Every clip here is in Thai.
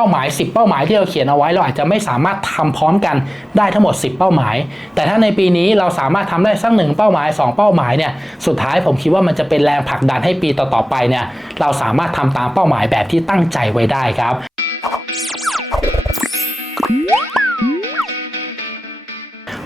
ป้าหมาย 10 เป้าหมายที่เราเขียนเอาไว้ เราอาจจะไม่สามารถทำพร้อมกันได้ทั้งหมด 10 เป้าหมาย แต่ถ้าในปีนี้เราสามารถทำได้สักหนึ่งเป้าหมาย 2 เป้าหมายเนี่ยสุดท้ายผมคิดว่ามันจะเป็นแรงผลักดันให้ปีต่อๆไปเนี่ยเราสามารถทำตามเป้าหมายแบบที่ตั้งใจไว้ได้ครับ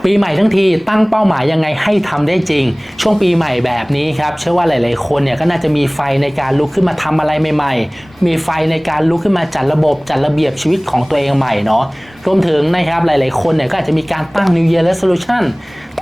ปีใหม่ทั้งทีตั้งเป้าหมายยังไงให้ทำได้จริง ช่วงปีใหม่แบบนี้ครับเชื่อว่าหลาย ๆ คนเนี่ยก็น่าจะมีไฟในการลุกขึ้นมาทำอะไรใหม่ ๆ มีไฟในการลุกขึ้นมาจัดระบบจัดระเบียบชีวิตของตัวเองใหม่เนาะรวมถึงนะครับหลาย ๆ คนเนี่ยก็อาจจะมีการตั้ง New Year Resolution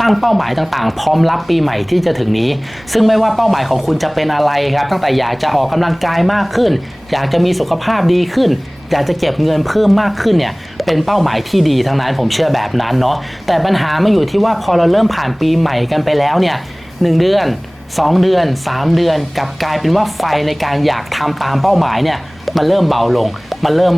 ตั้งเป้าหมายต่าง ๆ พร้อมรับปีใหม่ที่จะถึงนี้ ซึ่งไม่ว่าเป้าหมายของคุณจะเป็นอะไรครับ ตั้งแต่อยากจะออกกำลังกายมากขึ้น อยากจะมีสุขภาพดีขึ้น อยากจะเก็บเงินเพิ่มมากขึ้นเนี่ย เป็นเป้าหมายที่ดีทั้งนั้นผมเชื่อแบบนั้นเนาะแต่ปัญหามาอยู่ที่ว่าพอเราเริ่มผ่านปีใหม่กันไปแล้วเนี่ยหนึ่งเดือน 2 เดือน 3 เดือนกับกลายเป็นว่าไฟในการอยากทำตามเป้าหมายเนี่ยมันเริ่มเบาลง มันเริ่ม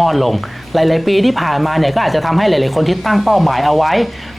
มอดลง หลาย ๆ ปีที่ผ่านมาเนี่ยก็อาจจะทำให้หลาย ๆ คนที่ตั้งเป้าหมายเอาไว้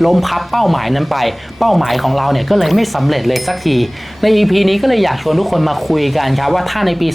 ล้มพับเป้าหมายนั้นไป เป้าหมายของเราเนี่ยก็เลยไม่สำเร็จเลยสักที ใน EP นี้ก็เลยอยากชวนทุกคนมาคุยกันครับว่าถ้าในปี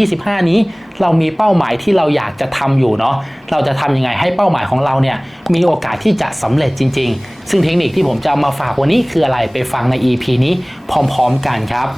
2025 นี้ เรามีเป้าหมายที่เราอยากจะทำอยู่เนาะเราจะทำยังไงให้เป้าหมายของเราเนี่ยมีโอกาสที่จะสำเร็จจริง ๆ ซึ่งเทคนิคที่ผมจะเอามาฝากวันนี้คืออะไรไปฟังใน EP นี้พร้อม ๆ กันครับ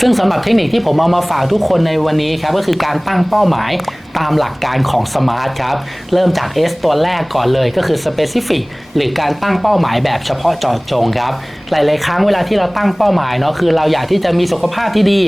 ซึ่งสำหรับเทคนิคที่ผมเอามาฝากทุกคนในวันนี้ครับก็คือการตั้งเป้าหมาย ตามหลักการของ SMART ครับ เริ่มจาก S ตัวแรกก่อนเลยก็คือ specific หรือการตั้งเป้าหมายแบบเฉพาะเจาะจงครับ หลาย ๆ ครั้งเวลาที่เราตั้งเป้าหมายเนาะคือเราอยากที่จะมีสุขภาพที่ดี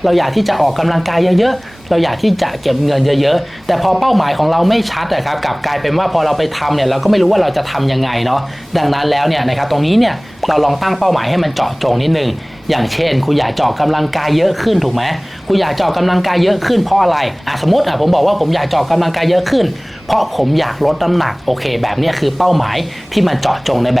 เราอยากที่จะออกกำลังกายเยอะ ๆ เราอยากที่จะเก็บเงินเยอะ ๆ แต่พอเป้าหมายของเราไม่ชัดอะครับกลับกลายเป็นว่าพอเราไปทำเนี่ยเราก็ไม่รู้ว่าเราจะทำยังไงเนาะดังนั้นแล้วเนี่ยนะครับตรงนี้เนี่ยเราลองตั้งเป้าหมายให้มันเจาะจงนิดนึง อย่างเช่น คุณอยากเจาะกำลังกายเยอะขึ้นถูกไหมคุณอยากเจาะกำลังกายเยอะขึ้นเพราะอะไรอะสมมติอะผมบอกว่าผมอยากเจาะกำลังกายเยอะขึ้น เพราะผมอยากลดน้ำหนักโอเค แบบนี้คือเป้าหมายที่มันเจาะจงในแบ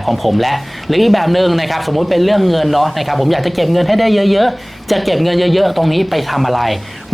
บของผมและ หรืออีกแบบหนึ่งนะครับสมมุติเป็นเรื่องเงินเนาะนะครับผมอยากจะเก็บเงินให้ได้เยอะๆ จะเก็บเงินเยอะๆ ตรงนี้ไปทำอะไร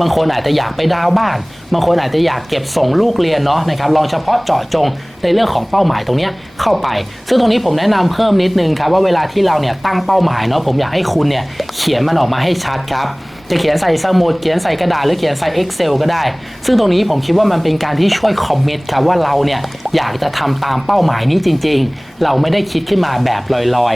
บางคนอาจจะอยากไปดาวบ้าน บางคนอาจจะอยากเก็บส่งลูกเรียนเนาะนะครับลองเฉพาะเจาะจงในเรื่องของเป้าหมายตรงนี้เข้าไป ซึ่งตรงนี้ผมแนะนำเพิ่มนิดนึงครับว่าเวลาที่เราเนี่ยตั้งเป้าหมายเนาะผมอยากให้คุณเนี่ยเขียนมันออกมาให้ชัดครับ จะเขียนใส่สมุดเขียนใส่กระดาษหรือเขียนใส่ Excel ก็ได้ ซึ่งตรงนี้ผมคิดว่ามันเป็นการที่ช่วยคอมมิตครับว่าเราเนี่ยอยากจะทำตามเป้าหมายนี้จริง ๆ เราไม่ได้คิดขึ้นมาแบบลอย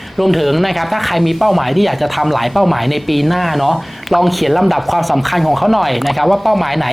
ๆ รวมถึงนะครับถ้าใครมีเป้าหมายที่อยากจะทำหลายเป้าหมายในปีหน้าเนาะ ลองเขียนลำดับความสำคัญของเขาหน่อยนะครับว่าเป้าหมายไหน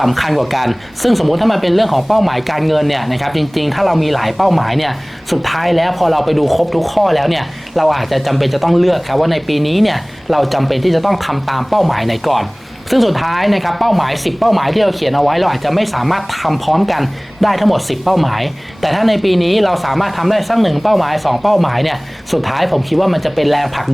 สำคัญกว่ากัน ซึ่งสมมุติถ้ามันเป็นเรื่องของเป้าหมายการเงินเนี่ยนะครับจริงๆ ถ้าเรามีหลายเป้าหมายเนี่ยสุดท้ายแล้วพอเราไปดูครบทุกข้อแล้วเนี่ยเราอาจจะจำเป็นจะต้องเลือกครับว่าในปีนี้เนี่ยเราจำเป็นที่จะต้องทำตามเป้าหมายไหนก่อนซึ่งสุดท้ายนะครับเป้าหมาย 10 เป้าหมายที่เราเขียนเอาไว้เราอาจจะไม่สามารถทำพร้อมกันได้ทั้งหมด 10 เป้าหมาย แต่ถ้าในปีนี้เราสามารถทำได้สักหนึ่งเป้าหมาย 2 เป้าหมายเนี่ยสุดท้ายผมคิดว่ามันจะเป็นแรงผลัก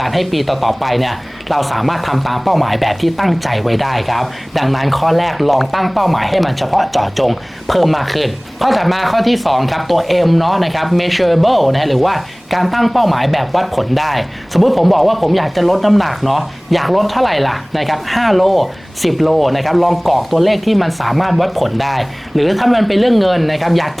ดันให้ปีต่อๆไปเนี่ยเราสามารถทำตามเป้าหมายแบบที่ตั้งใจไว้ได้ครับ ดังนั้นข้อแรกลองตั้งเป้าหมายให้มันเฉพาะเจาะจงเพิ่มมากขึ้น ข้อถัดมาข้อที่ 2 ครับ ตัว M เนาะนะครับ measurable นะหรือว่าการตั้งเป้าหมายแบบวัดผลได้ สมมุติผมบอกว่าผมอยากจะลดน้ำหนักเนาะอยากลดเท่าไหร่ล่ะนะครับ5โล 10 โลนะครับลองกรอกตัวเลขที่มันสามารถวัดผลได้ หรือถ้ามันเป็นเรื่องเงินนะครับอยากเ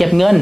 ก็บเงิน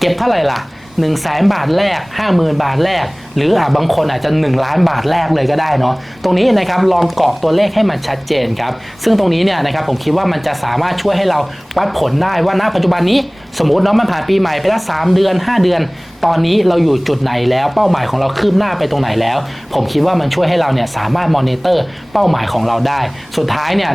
เก็บเท่าไหร่ล่ะ 1นึ่งแสนบาทแรก 50,000 บาทแรก หรืออะบางคนอาจจะ 1 ล้านบาทแรกเลยก็ได้เนาะตรงนี้นะครับลองกรอกตัวเลขให้มันชัดเจนครับซึ่งตรงนี้เนี่ยนะครับผมคิดว่ามันจะสามารถช่วยให้เราวัดผลได้ว่าณปัจจุบันนี้สมมติเนาะมันผ่านปีใหม่ไปแล้ว3เดือน 5 เดือน ตอนนี้เราอยู่จุดไหนแล้วเป้าหมายของเราคืบหน้าไปตรงไหนแล้ว ผมคิดว่ามันช่วยให้เราเนี่ยสามารถมอนิเตอร์เป้าหมายของเราได้ สุดท้ายเนี่ย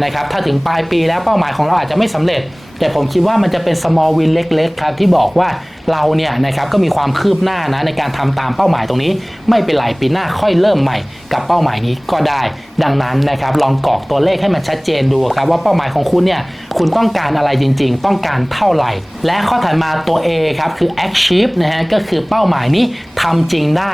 นะครับถ้าถึงปลายปีแล้วเป้าหมายของเราอาจจะไม่สำเร็จ แต่ผมคิดว่ามันจะเป็น small win เล็ก ๆ ครับที่บอกว่า เราเนี่ยนะครับก็มีความคืบหน้านะในการทำตามเป้าหมายตรงนี้ ไม่เป็นไรปีหน้าค่อยเริ่มใหม่กับเป้าหมายนี้ก็ได้ ดังนั้นนะครับลองกรอกตัวเลขให้มันชัดเจนดูครับว่าเป้าหมายของคุณเนี่ยคุณต้องการอะไรจริง ๆ ต้องการเท่าไหร่ และข้อถัดมาตัว A ครับคือ achieve นะฮะก็คือเป้าหมายนี้ทำจริงได้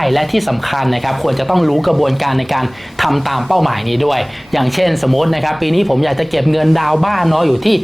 และที่สำคัญนะครับควรจะต้องรู้กระบวนการในการทำตามเป้าหมายนี้ด้วย อย่างเช่นสมมตินะครับปีนี้ผมอยากจะเก็บเงินดาวน์บ้านเนาะอยู่ที่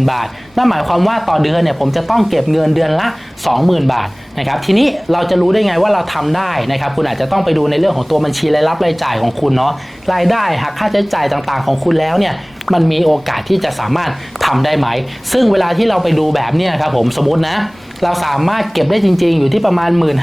240,000 บาท นั่นหมายความว่าต่อเดือนเนี่ยผมจะต้องเก็บเงินเดือนละ 20,000 บาทนะครับทีนี้เราจะรู้ได้ไงว่าเราทำได้นะครับคุณอาจจะต้องไปดูในเรื่องของตัวบัญชีรายรับรายจ่ายของคุณเนาะรายได้หักค่าใช้จ่ายต่างๆ ของคุณแล้วเนี่ยมันมีโอกาสที่จะสามารถทำได้ไหม ซึ่งเวลาที่เราไปดูแบบเนี้ยครับผมสมมตินะเราสามารถเก็บได้จริง ๆ อยู่ที่ประมาณ 1 5ื่น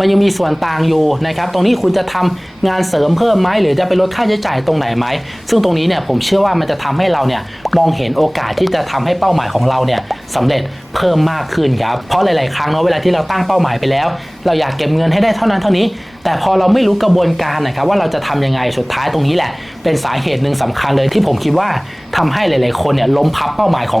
มันยังมีส่วนต่างอยู่นะครับ ตรงนี้คุณจะทำงานเสริมเพิ่มไหมหรือจะไปลดค่าใช้จ่ายตรงไหนไหม ซึ่งตรงนี้เนี่ยผมเชื่อว่ามันจะทำให้เราเนี่ยมองเห็นโอกาสที่จะทำให้เป้าหมายของเราเนี่ยสำเร็จเพิ่มมากขึ้นครับ เพราะหลาย ๆ ครั้งเนาะเวลาที่เราตั้งเป้าหมายไปแล้ว เราอยากเก็บเงินให้ได้เท่านั้นเท่านี้ แต่พอเราไม่รู้กระบวนการนะครับว่าเราจะทำยังไงสุดท้ายตรงนี้แหละ เป็นสาเหตุหนึ่งสำคัญเลยที่ผมคิดว่าทำให้หลาย ๆ คนเนี่ยล้มพับเป้าหมายขอ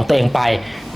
งตัวเองไป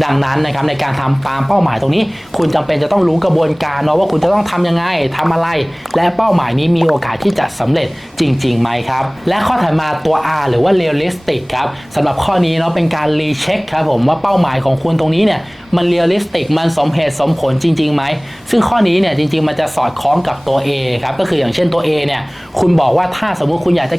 ดังนั้นนะครับในการทำตามเป้าหมายตรงนี้ คุณจำเป็นจะต้องรู้กระบวนการเนาะว่าคุณจะต้องทำยังไงทำอะไร และเป้าหมายนี้มีโอกาสที่จะสำเร็จจริงๆไหมครับ และข้อถัดมาตัว R หรือว่า realistic ครับสำหรับข้อนี้เนาะเป็นการรีเช็คครับผมว่าเป้าหมายของคุณตรงนี้เนี่ย มันเรียลลิสติก มันสมเหตุสมผลจริงๆไหม ซึ่งข้อนี้เนี่ยจริงๆ มันจะสอดคล้องกับตัว A ครับ ก็คืออย่างเช่นตัว A เนี่ย คุณบอกว่าถ้าสมมุติคุณอยากจะ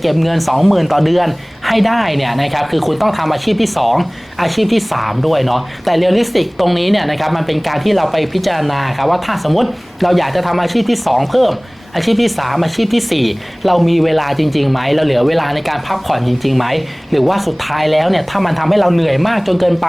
เก็บเงิน 20,000 ต่อเดือนให้ได้เนี่ยนะครับคือคุณต้องทำอาชีพที่ 2 อาชีพที่ 3 ด้วยเนาะแต่เรียลลิสติกตรงนี้เนี่ยนะครับมันเป็นการที่เราไปพิจารณาครับว่าถ้าสมมติเราอยากจะทำอาชีพที่ 2 เพิ่ม อาชีพที่ 3 อาชีพทีสี่ 4 เรามีเวลาจริงๆไหมเราเหลือเวลาในการพักผ่อนจริงๆไหมหรือว่าสุดท้ายแล้วเนี่ยถ้ามันทำให้เราเหนื่อยมากจนเกินไป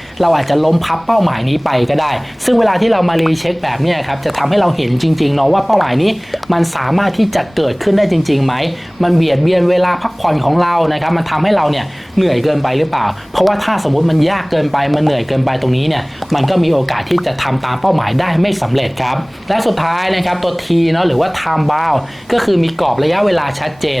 เราอาจจะล้มพับเป้าหมายนี้ไปก็ได้ ซึ่งเวลาที่เรามารีเช็คแบบเนี้ยครับจะทำให้เราเห็นจริงๆเนาะว่าเป้าหมายนี้ มันสามารถที่จะเกิดขึ้นได้จริงๆไหมมันเบียดเบียนเวลาพักผ่อนของเรานะครับมันทำให้เราเนี่ยเหนื่อยเกินไปหรือเปล่า เพราะว่าถ้าสมมติมันยากเกินไปมันเหนื่อยเกินไปตรงนี้เนี่ยมันก็มีโอกาสที่จะทำตามเป้าหมายได้ไม่สำเร็จครับและสุดท้ายนะครับตัว T เนาะหรือว่า time บาวก็คือมีกรอบระยะเวลาชัดเจน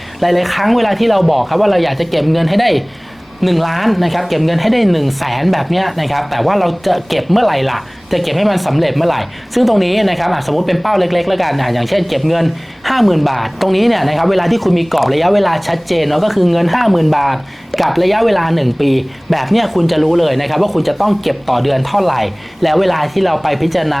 หลาย ๆ ครั้งเวลาที่เราบอกครับว่าเราอยากจะเก็บเงินให้ได้ 1 ล้านนะครับเก็บเงินให้ได้ 1 0 0 0 0แสนแบบเนี้ยนะครับแต่ว่าเราจะเก็บเมื่อไหร่ล่ะ จะเก็บให้มันสำเร็จเมื่อไหร่ ซึ่งตรงนี้นะครับสมมติเป็นเป้าเล็ก ๆ แล้วกันนะอย่างเช่นเก็บเงิน50,000 บาท ตรงนี้เนี่ยนะครับเวลาที่คุณมีกรอบระยะเวลาชัดเจนเนาะก็คือเงิน 50,000 บาท กับระยะเวลา 1 ปี แบบเนี้ยคุณจะรู้เลยนะครับว่าคุณจะต้องเก็บต่อเดือนเท่าไหร่ แล้วเวลาที่เราไปพิจารณา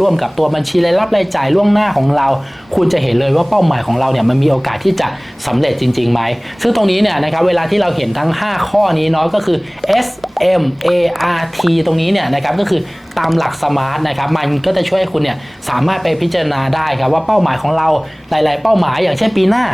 ร่วมกับตัวบัญชีรายรับรายจ่ายล่วงหน้าของเรา คุณจะเห็นเลยว่าเป้าหมายของเราเนี่ยมันมีโอกาสที่จะสำเร็จจริงๆไหมซึ่งตรงนี้เนี่ยนะครับเวลาที่เราเห็นทั้ง 5 ข้อนี้เนาะก็คือ S M A R T ตรงนี้เนี่ยนะครับก็คือตามหลักสมาร์ทนะครับมันก็จะช่วยคุณเนี่ยสามารถไปพิจารณาได้ครับว่าเป้าหมายของเราหลายๆ เป้าหมายอย่างเช่นปีหน้า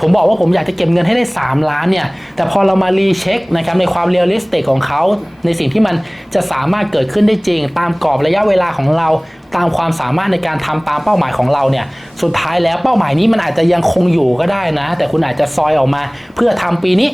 ผมบอกว่าผมอยากจะเก็บเงินให้ได้ 3 ล้านเนี่ย แต่พอเรามารีเช็คนะครับในความเรียลลิสติกของเขา ในสิ่งที่มันจะสามารถเกิดขึ้นได้จริง ตามกรอบระยะเวลาของเรา ตามความสามารถในการทำตามเป้าหมายของเราเนี่ยสุดท้ายแล้วเป้าหมายนี้มันอาจจะยังคงอยู่ก็ได้นะ แต่คุณอาจจะซอยออกมา เพื่อทำปีนี้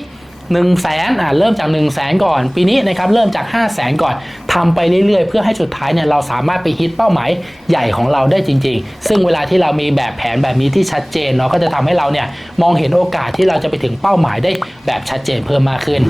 1นึ่งแสนอ่าเริ่มจาก1นึ่งแสนก่อน ปีนี้นะครับเริ่มจาก 5 0 0แสนก่อนทำไปเรื่อยๆ เพื่อให้สุดท้ายเนี่ยเราสามารถไปฮิตเป้าหมายใหญ่ของเราได้จริง ๆ ซึ่งเวลาที่เรามีแบบแผนแบบนี้ที่ชัดเจนเนาะก็จะทำให้เราเนี่ยมองเห็นโอกาสที่เราจะไปถึงเป้าหมายได้แบบชัดเจนเพิ่มมากขึ้น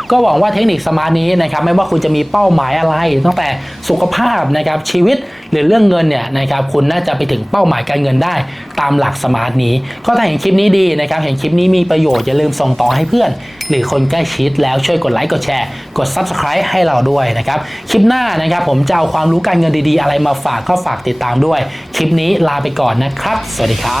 ก็หวังว่าเทคนิคสมาร์ทนี้นะครับไม่ว่าคุณจะมีเป้าหมายอะไร ตั้งแต่สุขภาพนะครับชีวิตหรือเรื่องเงินเนี่ยนะครับคุณน่าจะไปถึงเป้าหมายการเงินได้ ตามหลักสมาร์ทนี้ ก็ถ้าเห็นคลิปนี้ดีนะครับเห็นคลิปนี้มีประโยชน์อย่าลืมส่งต่อให้เพื่อน หรือคนใกล้ชิดแล้วช่วยกดไลค์กดแชร์กด Subscribe ให้เราด้วยนะครับคลิปหน้านะครับผมจะเอาความรู้การเงินดีๆ อะไรมาฝากก็ฝากติดตามด้วย คลิปนี้ลาไปก่อนนะครับ สวัสดีครั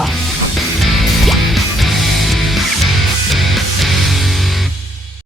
บ